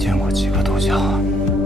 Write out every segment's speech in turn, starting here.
见过几个毒枭？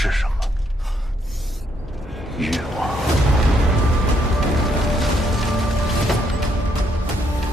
是什么？欲望。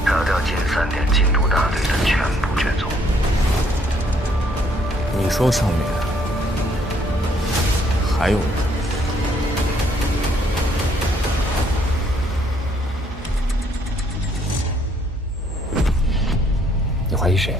杀掉近三点禁毒大队的全部卷宗。你说上面还有人？你怀疑谁？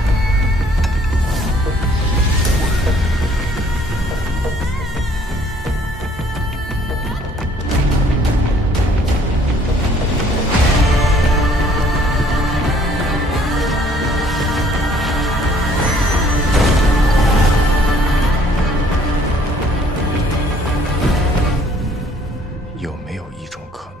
有没有一种可能，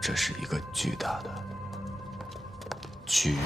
这是一个巨大的局？